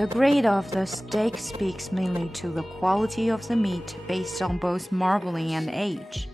The grade of the steak speaks mainly to the quality of the meat based on both marbling and age.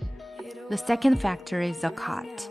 The second factor is the cut.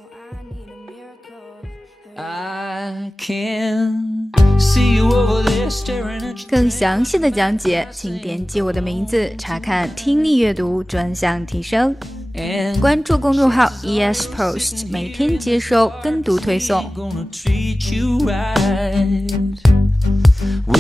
I can see you over there staring at you. 更详细的讲解，请点击我的名字查看听力阅读专项提升。 And 关注公众号 ES Post，每天接收跟读推送。